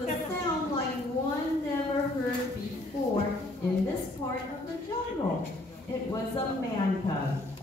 a sound like one never heard before in this part of the jungle. It was a man cub.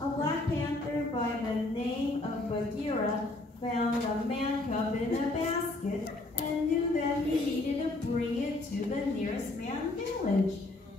A black panther by the name of Bagheera found a man cub in a basket and knew that he needed to bring it to the nearest man village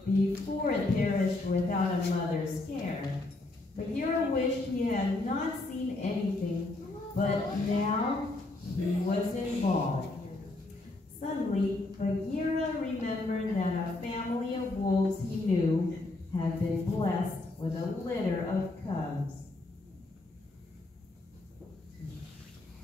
before it perished without a mother's care. Bagheera wished he had not seen anything, but now he was involved. Suddenly, Bagheera remembered that a family of wolves he knew had been blessed with a litter of cubs.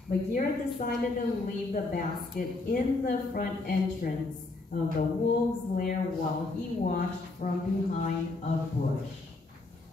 Bagheera decided to leave the basket in the front entrance of the wolves' lair while he watched from behind a bush.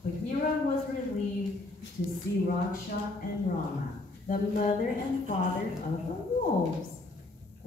Bagheera was relieved to see Raksha and Rama, the mother and father of the wolves,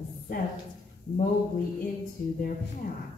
accept Mowgli into their pack.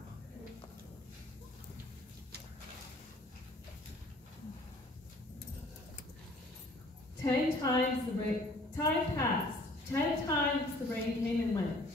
Ten times the rain, time passed. Ten times the rain came and went.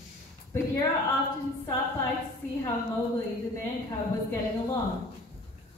Bagheera often stopped by to see how Mowgli, the man cub, was getting along.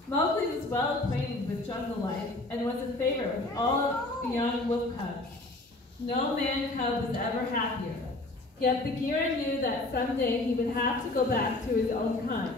Mowgli was well acquainted with jungle life and was a favorite with all the young wolf cubs. No man cub was ever happier. Yet Bagheera knew that someday he would have to go back to his own kind.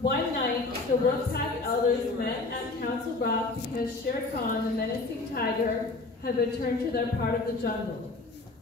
One night, the wolf pack elders met at Council Rock because Shere Khan, the menacing tiger, had returned to their part of the jungle.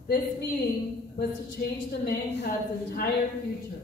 This meeting was to change the man entire future.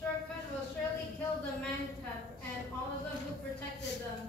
Shere Khan will surely kill the man and all of them who protected them.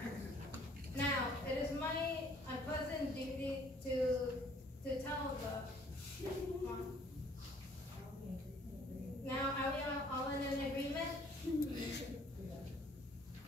Now, it is my unpleasant duty to to tell the. Now, are we all- all in an agreement?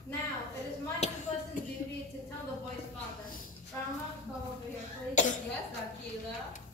Now, it is my unpleasant duty to tell the boy's father. Rama, come over here, please. Yes, Akela.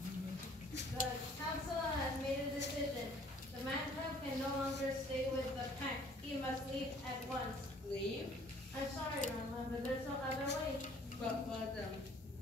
The council has made a decision. The man cub can no longer stay with the pack. He must leave at once. Leave. I'm sorry, Rama, but there's no other way. But for the,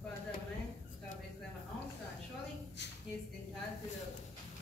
for the man, God is my own son. Surely he's entitled to the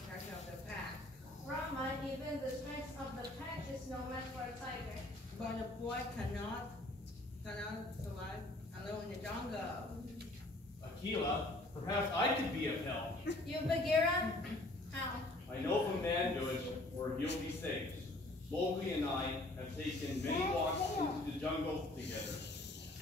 protection of the pack. Rama, even the strength of the pack is no match for a tiger. But the boy cannot, cannot survive alone in the jungle. Akela, perhaps I could be of help. You, Bagheera? How? I know from Man Village where he'll be safe. Mowgli and I have taken many walks into the jungle together.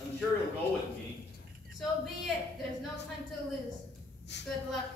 I'm sure he'll go with me. So be it. There's no time to lose. Good luck.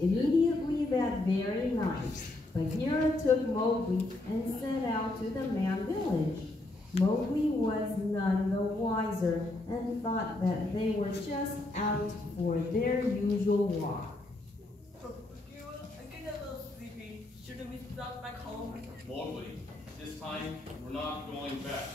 Immediately that very night, Bagheera took Mowgli and set out to the man village. Mowgli was none the wiser and thought that they were just out for their usual walk. I'm getting a little sleepy. Shouldn't we stop back home? Mowgli, this time we're not going back.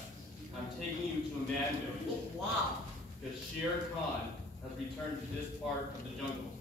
I'm taking you to a Man Village oh, Wow. because Shere Khan has returned to this part of the jungle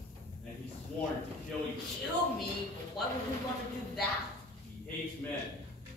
and he's sworn to kill you. Kill me? Why would he want to do that? He hates men,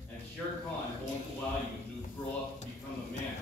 and Shere Khan won't allow you to grow up to become a man.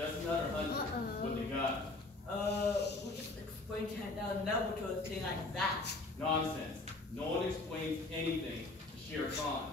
Just another hunter with a got? Uh, we just explain that never to a thing like that. Nonsense. No one explains anything to Shere Khan.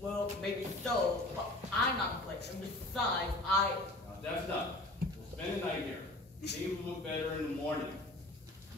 Well, maybe so, but I'm not quick. And besides, I. Now that's enough. We'll spend the night here. Things will look better in the morning.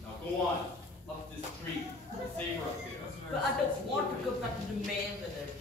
Now go on, up this street. It's safer up there. But I don't want to go back to the main village.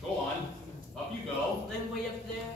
Go on. Up you go. Then way up there.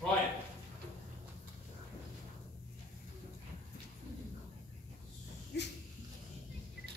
Try it.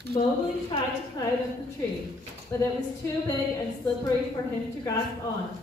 Mowgli tried to climb up the tree, but it was too big and slippery for him to grasp on.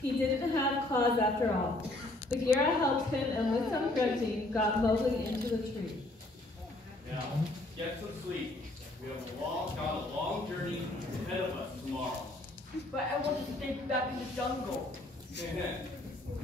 He didn't have claws after all. Bagheera helped him and with some grunting got Mowgli into the tree. Now, get some sleep. We have a long, got a long journey ahead of us tomorrow. But I want to stay back in the jungle. it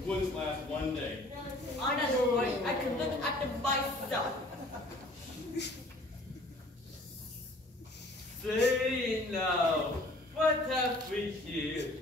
wouldn't last one day. On that point, I can look at the myself. Now, what have we here?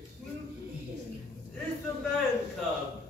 It's a man cub.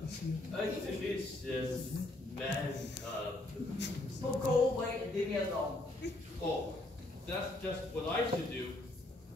A delicious man cub. So go away and leave me alone. Oh, that's just what I should do,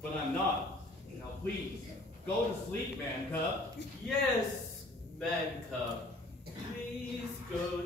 but I'm not. Now please, go to sleep, man cub. Yes, man cub. Please go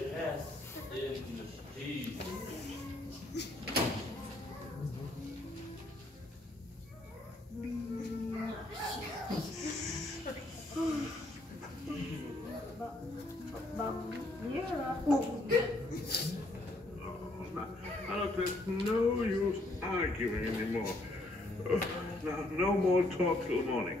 talk till morning.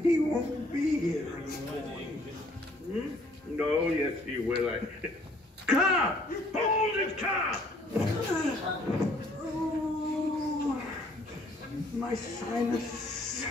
he won't be here in the morning. Hmm? No, yes, he will. I... Kaa! Hold it, Kaa! Oh, my sinus.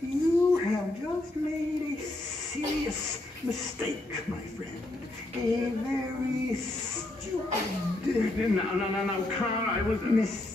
You have just made a serious mistake, my friend. A very stupid No, no, no, no, Kaa, I was... mistake.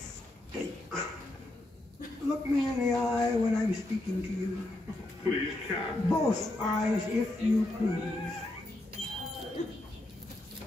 Me in the eye when I'm speaking to you. Please. Both eyes, if you please.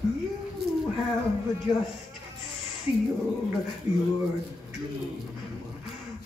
You have just sealed your doom.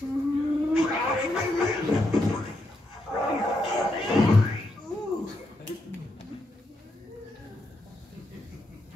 Ooh.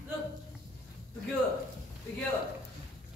Look, Bagheera, Bagheera,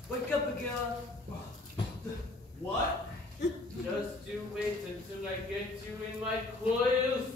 wake up, Bagheera. What? Just you wait until I get you in my coils.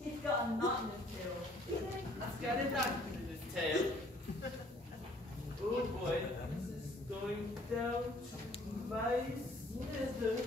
He's got a knot in his tail. I've got a knot in his tail. Oh boy, this is going down to my slither.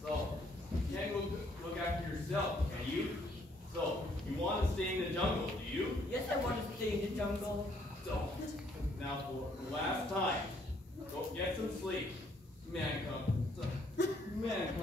So, you can't go look after yourself, can you? So, you want to stay in the jungle, do you? Yes, I want to stay in the jungle. Don't. Now, for the last time, go get some sleep. Man. Man.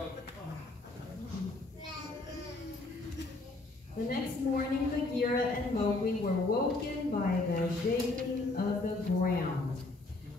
The next morning, Bagheera and Mowgli were woken by the shaking of the ground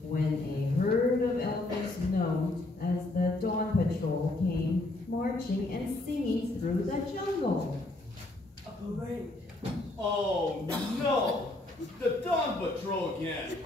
when a herd of elephants known as the Dawn Patrol came marching and singing through the jungle. Oh no! The Dawn Patrol again!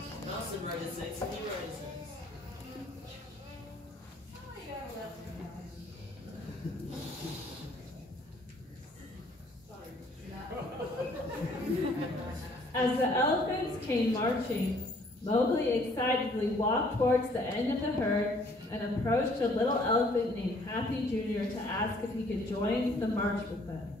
As the elephants came marching, Mowgli excitedly walked towards the end of the herd and approached a little elephant named Hathi Jr. to ask if he could join the march with them.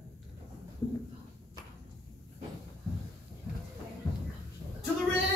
To the rear,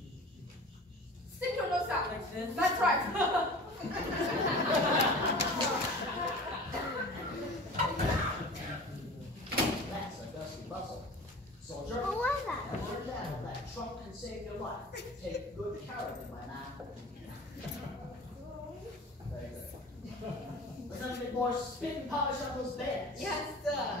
Let's have a bit more spit and polish on those beds. Yes, sir.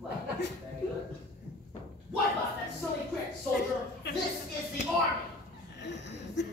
Well, very good. Wipe off that silly grit, soldier. This is the army. And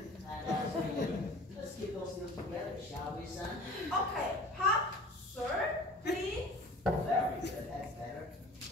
as we, let's get those things together, shall we, son? Okay, Pop, sir, please. Very good, that's better.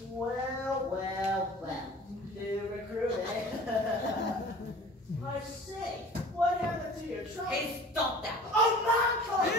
Well, well, well. New recruit, eh? I say, what happened to your trunk? Hey, stop that. Oh, Manco!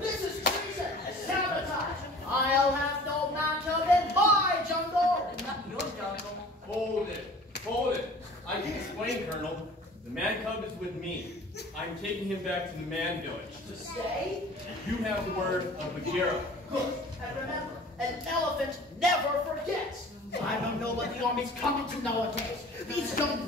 This is treason, sabotage. I'll have no Manco in my jungle. Not your jungle. Hold it, hold it. I can explain, Colonel. The man cub is with me. I'm taking him back to the man village. To stay? You have the word of Bagheera. Good. And remember, an elephant never forgets. I don't know what the army's coming to nowadays. These young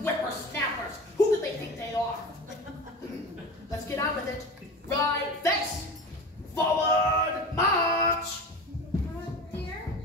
whippersnappers, who do they think they are? Let's get on with it. Right face! Forward march! Dear,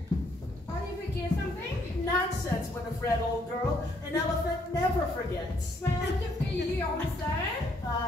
are you forget something? Nonsense, Winifred, old girl. An elephant never forgets. Well, to be you, understand? Yes, uh, son?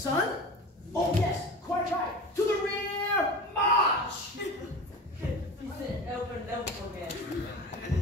Son? Oh, yes, quite right. To the rear, march! He said, open, don't forget.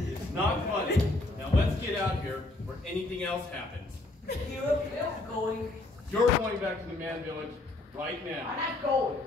It's not funny. Now let's get out here where anything else happens. You're, you're going. You're going back to the man village right now. I'm not going.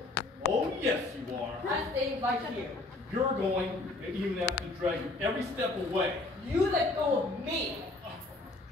Oh, yes, you are. I'm staying right here. You're going, and even have to drag you every step away. You let go of me.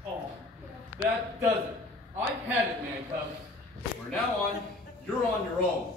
Oh, that does it. I've had it, man cub. From now on, you're on your own.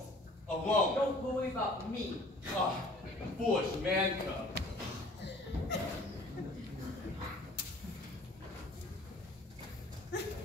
Alone. Don't worry about me. Ah, foolish man cub.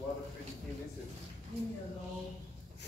What a pretty thing is it?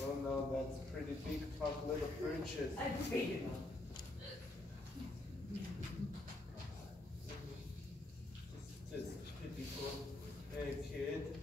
Well, now that's pretty big, tough little branches. I agree, you know. This is. Hey, kid,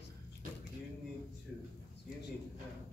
you need to, you need help.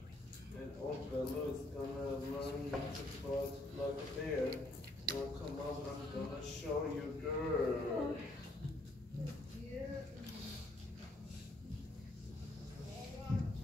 And old Baloo is gonna learn to float like bear. Now come on, I'm gonna show you, girl. Oh. Yeah.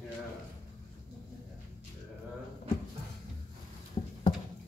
Yeah.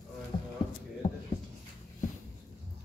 Alright, now, kid.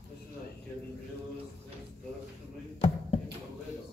This is like getting real and stuff to me in a little.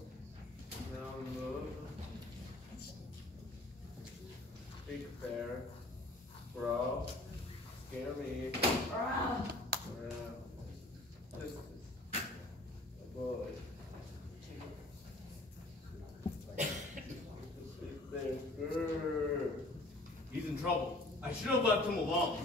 Now look. Big bear. Bro. Scary. Yeah. This is a boy. Big bear. Grrr. He's in trouble. I should have left him alone.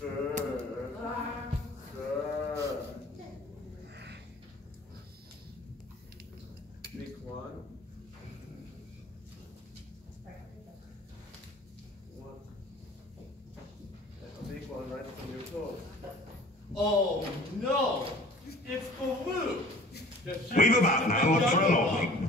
Grrr. Grrr. Big one. One. A big one right from your toes. Oh no! It's Baloo! The ship- Weave about now, look for an opening.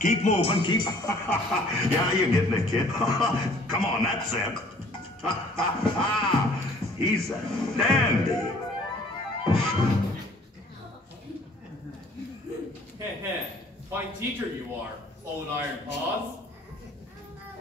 Keep moving, keep. yeah, you're getting it, kid. Come on, that's it. He's a dandy. Heh heh. Fine teacher you are, old Iron Paws.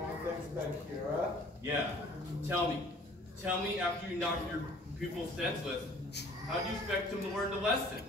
Oh, thanks, Bagheera. Yeah. Tell me. Tell me after you knock your pupil senseless, how do you expect him to learn the lesson?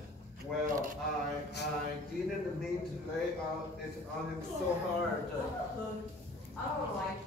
Well, I I didn't mean to lay out it on him so hard. Look, I don't like,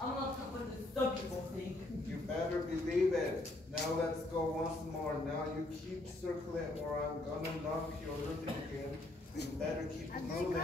I'm not talking about this some people think. You better believe it. Now let's go once more. Now you keep circling or I'm gonna knock your living again. You better keep moving.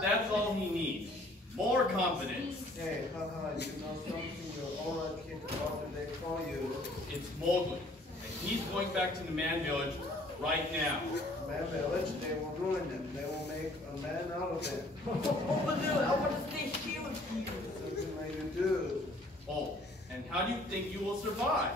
That's all he needs. More confidence. Hey, haha, you know something? You're alright, kid. What they call you? It's Mowgli, and he's going back to the man village right now. Man village, they will ruin him. They will make a man out of him. Oh, but dude, I want to stay here with you. Something like you do. Oh, and how do you think you will survive?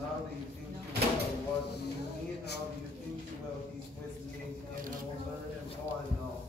How do you think you will? What do you mean? How do you think you will? He's with me and I will learn him all I know.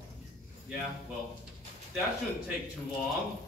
Yeah, well, that shouldn't take too long.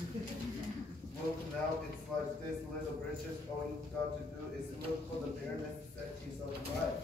Now, it's like this little bridges. All you've got to do is look for the bare necessities of life.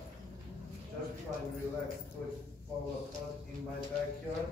Just try and relax, quit fall apart in my backyard.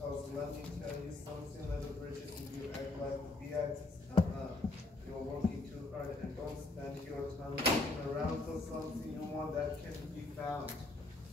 Cause let me tell you something, little bridges, if you act like BX, uh, you're working too hard and don't spend your time looking around for something you want that can be found.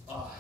Ah,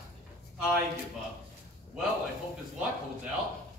I give up. Well, I hope his luck holds out.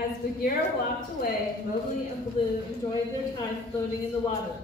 As Bagheera walked away, Mowgli and Baloo enjoyed their time floating in the water.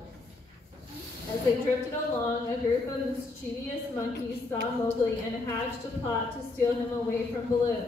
As they drifted along, a group of mischievous monkeys saw Mowgli and hatched a plot to steal him away from Baloo.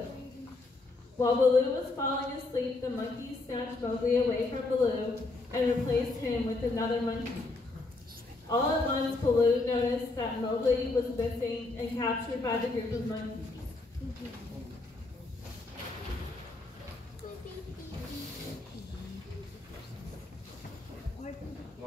While Baloo was falling asleep, the monkeys snatched Mowgli away from Baloo and replaced him with another monkey. All at once, Baloo noticed that Mowgli was missing and captured by the group of monkeys.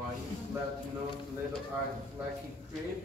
Why you flat nose little eyed flaky creep?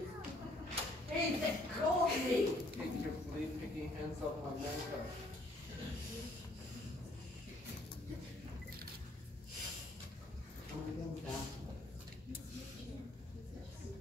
Hey, let go of me. Take your flea picking hands off my manka.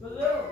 Baloo.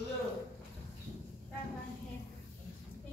Baloo.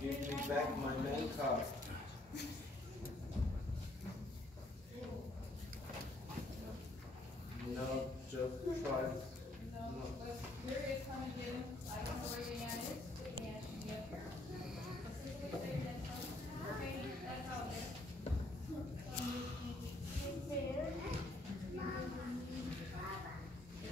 Give me back my manka.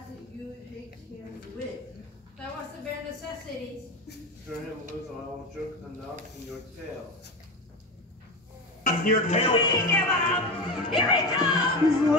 Did you hate him with? That was the bare necessities. Turn him loose or I will jerk the knot in your tail. Your tail. Give him up. Here he comes!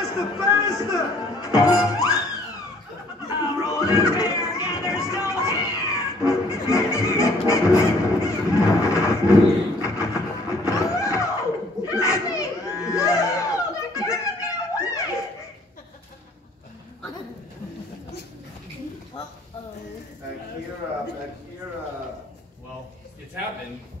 Happened.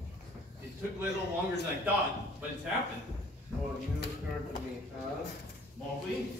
It took a little longer than I thought, but it's happened. Oh, you heard to me, huh? Mowgli?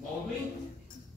Mowgli?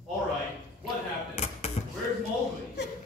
All right, what happened? Where's Mowgli?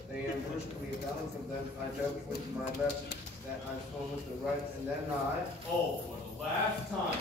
They ambushed me, balance of them. I jumped with my left, then I swung with the right, and then I. Oh, for the last time.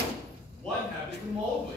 What happened to Mowgli?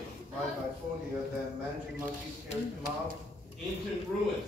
Told you, the managing monkeys carried him out. Ancient ruins.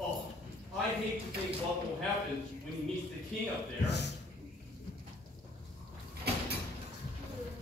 Oh, I hate to think what will happen when he meets the king up there.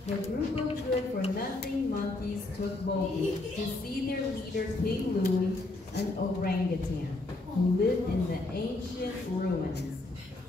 The group of good-for-nothing monkeys took Mowgli to see their leader King Louie, an orangutan, who lived in the ancient ruins.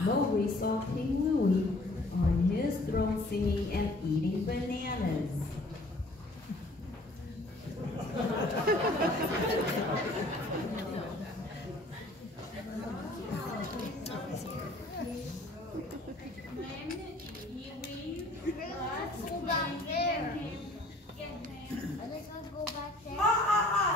Mowgli saw King Louie on his throne singing and eating bananas.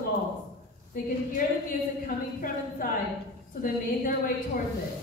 the walls. They could hear the music coming from inside, so they made their way towards it.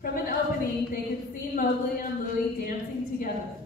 From an opening, they could see Mowgli and Louie dancing together.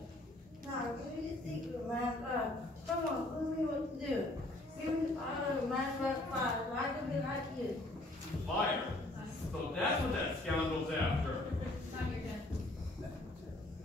Now, give me the secret, man. Uh, come on, tell me what to do. Give me the power of man fire. Why do we like you? Fire. So that's what that scoundrel's after.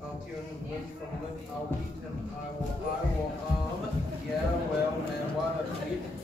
I'll hear him lick from lick, I'll beat him, I will, I will, um, yeah, well, man, what a beat.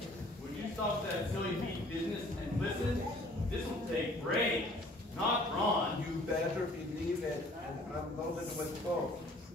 Stop that silly beat business and listen? This will take brains, not brawn. You better believe it, and I'm loaded with both.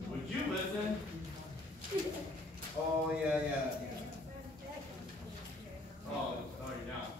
Would you listen? Oh, yeah, yeah, yeah. Oh, oh, you're not.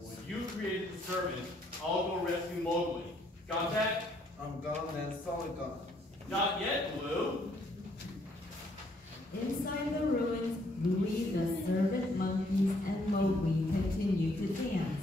When you created the servant, I'll go rescue Mowgli. Got that? I'm gone and solid gone. Not yet, Baloo. Inside the ruins, Louie, the servant monkeys, and Mowgli continued to dance.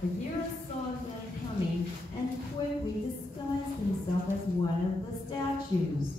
Bagheera saw them coming and quickly disguised himself as one of the statues.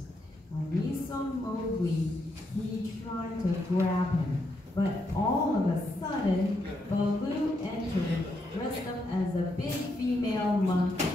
When he saw Mowgli, he tried to grab him, but all of a sudden, Baloo entered, dressed up as a big female monkey,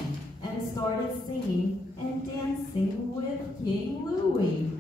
and started singing and dancing with King Louie.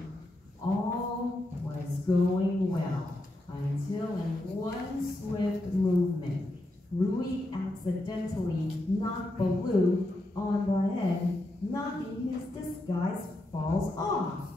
All was going well until in one swift movement, Louie accidentally knocked Baloo on the head, knocking his disguise falls off.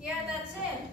Yeah, that's him.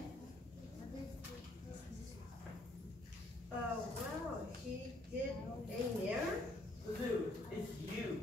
Uh, wow, he did a mirror? Baloo, it's you.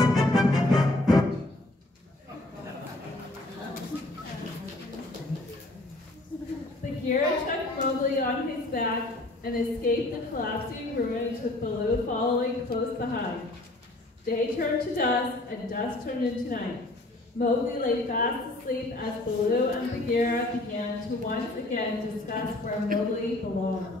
Mowgli lay fast asleep as Baloo and Bagheera began to once again discuss where Mowgli belonged.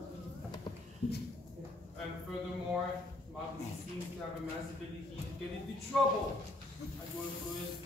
And furthermore, Mowgli seems to have a massive ability to get into trouble. And your influence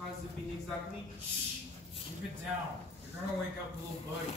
hasn't been exactly. Shh! Keep it down. You're gonna wake up little buddy.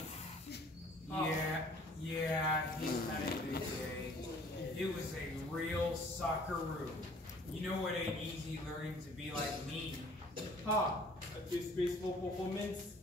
Oh. Yeah, yeah, he's had a good day. It was a real socceroo. You know it ain't easy learning to be like me. Ha! A disgraceful performance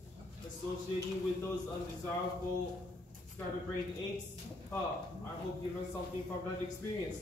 associating with those undesirable scatterbrained apes. Ha! I hope you learned something from that experience.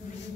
That's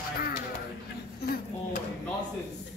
my word. Oh, nonsense.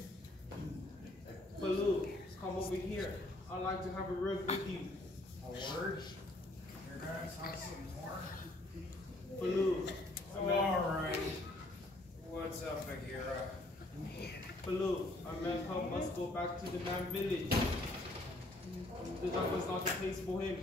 Baloo, come over here. I'd like to have a word with you. A word? You're gonna talk some more? Baloo. Alright. What's up, Bagheera? Baloo, a man cub must go back to the man village. The jungle is not the place for him.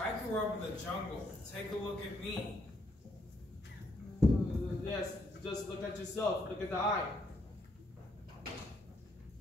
I grew up in the jungle. Take a look at me. Uh, Yes, just look at yourself. Look at the eye.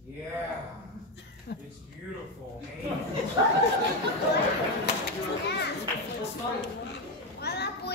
Yeah. It's beautiful, ain't Why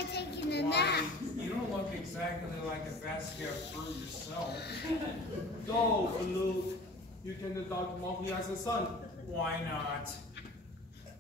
that taking a nap? You don't look exactly like a basket of fruit yourself. Go, Baloo. You can adopt Mowgli as a son. Why not?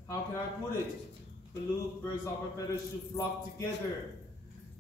How can I put it? Baloo, birds of a feather should flock together.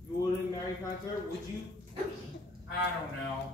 You wouldn't marry Panther, would you? I don't know.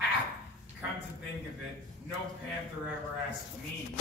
Ah! Come to think of it, No panther ever asked me.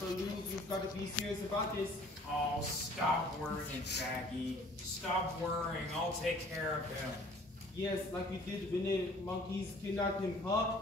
Baloo, you've got to be serious about this. Oh, stop worrying, Baggy. Stop worrying. I'll take care of him. Yes, like you did when the monkeys kidnapped him, huh?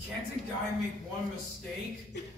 Can't a guy make one mistake?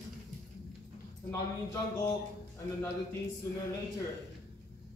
Not in the jungle, and another thing sooner or later.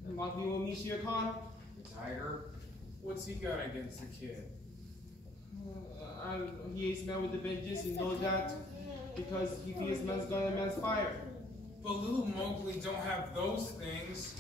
The monkey will meet Shere Khan. The tiger? What's he got against the kid? Uh, he is man with a vengeance, you know that, because he fears man's gun and man's fire. Baloo and Mowgli don't have those things.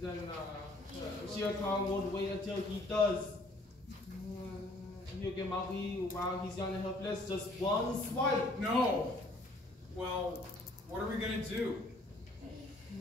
Then uh, Shere Khan won't wait until he does. Uh, He'll get Mowgli while he's young and helpless, just one swipe. No! Well, what are we gonna do?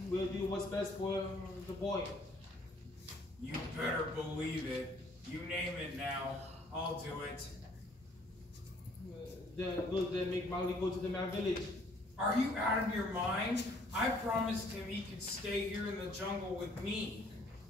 We'll do what's best for the boy. You better believe it. You name it now. I'll do it. Then we'll then make Mowgli go to the man village. Are you out of your mind? I promised him he could stay here in the jungle with me.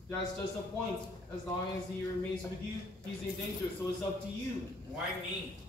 That's just the point. As long as he remains with you, he's in danger, so it's up to you. Why me?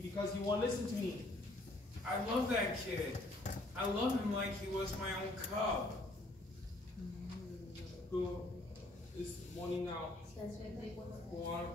Because he won't listen to me. I love that kid. I love him like he was my own cub. Go. It's morning now. Go on.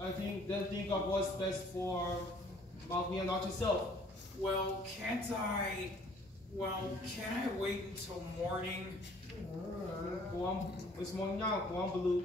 I think then think of what's best for Mowgli and not yourself. Well, can't I? Well, can I wait until morning? Go on. It's morning now. Go on, Baloo.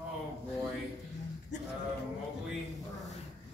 Oh boy. Uh, Mowgli,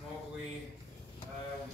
Mowgli, uh,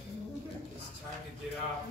it's time to get up.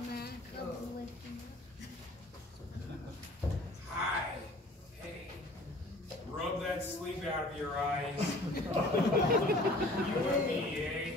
Hi. Hey. Rub that sleep out of your eyes. you and me, eh?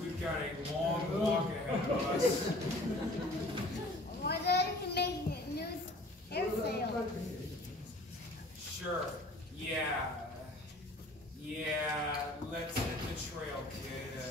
We've got a long walk ahead of us. Why did you make new hair sale? Sure. Yeah. Yeah. Let's hit the trail, kid. Uh,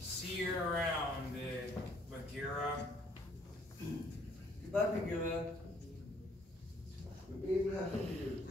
see you around, uh, Bagheera. Goodbye, Bagheera. Good evening, how are you?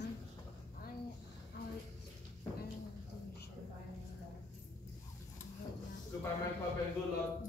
Goodbye, my cub, and good luck.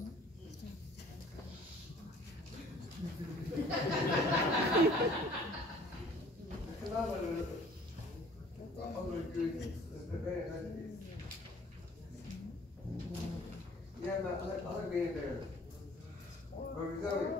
Come on, Baloo. I'm gonna agree. It's been very nice. Yeah, man, I like, I like being there. Where we going?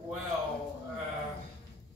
Well, uh,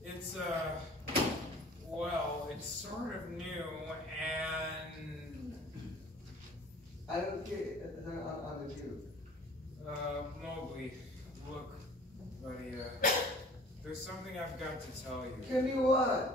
it's, uh, well, it's sort of new and, I don't care. It's on, on, on the view. uh, Mowgli, look, buddy, uh, there's something I've got tell you. Give me what?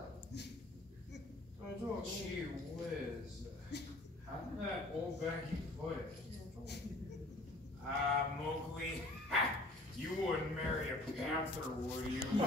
Gee whiz. How did that old Baggy put it? Ah, Mowgli, you wouldn't marry a panther, would you?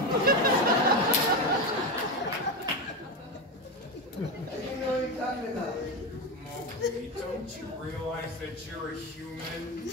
I didn't know what you're talking about. Mowgli, don't you realize that you're a human?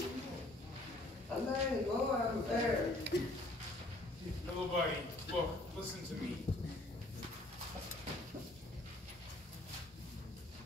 I'm not anymore. I'm a bear. Little buddy, look, listen to me.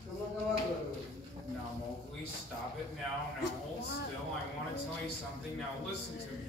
Come on, come on, Baloo. Now, Mowgli, stop it now. Now, hold still. I want to tell you something. Now, listen to me.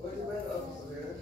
What you been up to, Baloo?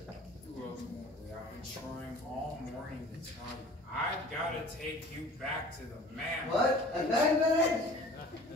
Look, Mowgli, I've been trying all morning to tell you. I've got to take you back to the man. What? A man village?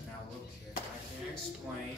Now, look, kid, I can explain.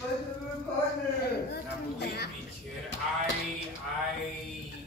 But we're partners. Now, believe me, kid, I, I...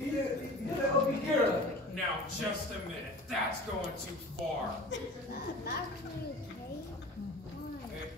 You didn't, you didn't Now, just a minute. That's going too far. Hey,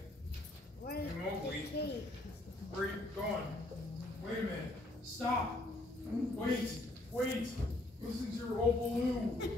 hey, Mowgli, where are you going? Wait a minute. Stop. Wait, wait. Listen to your old Baloo.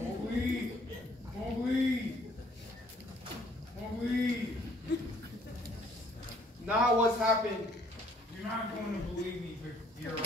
Mowgli, Mowgli, Mowgli. Now what's happened? You're not going to believe me, Bagheera.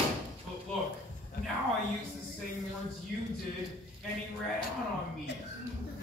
But look, now I use the same words you did, and he ran out on me.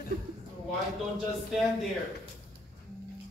Why don't just stand there?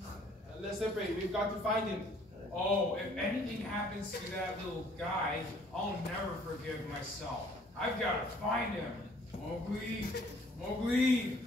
Uh, Let's separate. We've got to find him. Oh, if anything happens to that little guy, I'll never forgive myself. I've got to find him. Mowgli! Mowgli!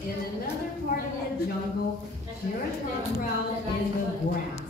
In another part of the jungle, Shere Khan prowled in the grass.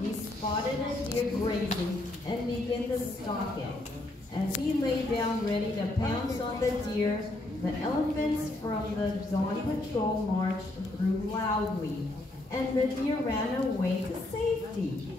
He spotted a deer grazing and began to stalk it. As he lay down ready to pounce on the deer, the elephants from the Dawn Patrol marched through loudly, and the deer ran away to safety.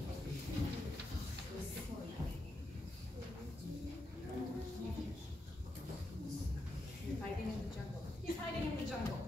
He's hiding in the jungle. He's hiding in the jungle.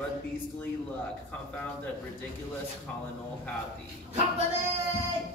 What beastly luck, confound that ridiculous colonel Hathi. Company!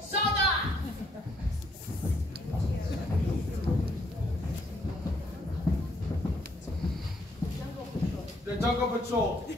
Soda! The Jungle Patrol.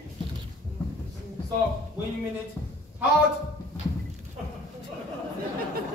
Stop. Wait a minute. Halt!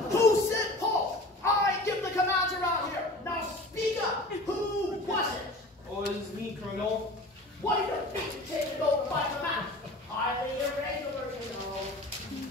Who said halt? I give the commands around here. Now speak up. Who was it? Oh, it's me, Colonel. What are your feet taking over my command? Highly irregular, you know.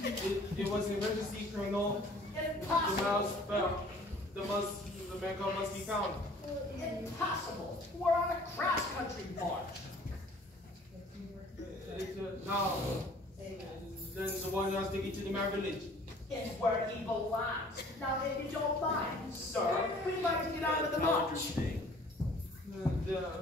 It, it was an emergency, Colonel. Impossible. The Impossible. mouse fell. The must, the mango must be found. Impossible. We're on a cross-country march. It's, uh, now, then the one has to get to the man village. It's where evil lies. Now, if you don't mind, sir, we'd like to get out of the march.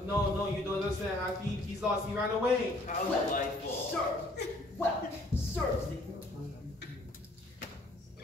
No, no, you don't understand. I think he's lost. He ran away. How well, delightful. Sir, well, seriously.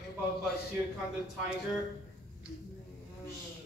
About Bashir Khan the tiger? Mm.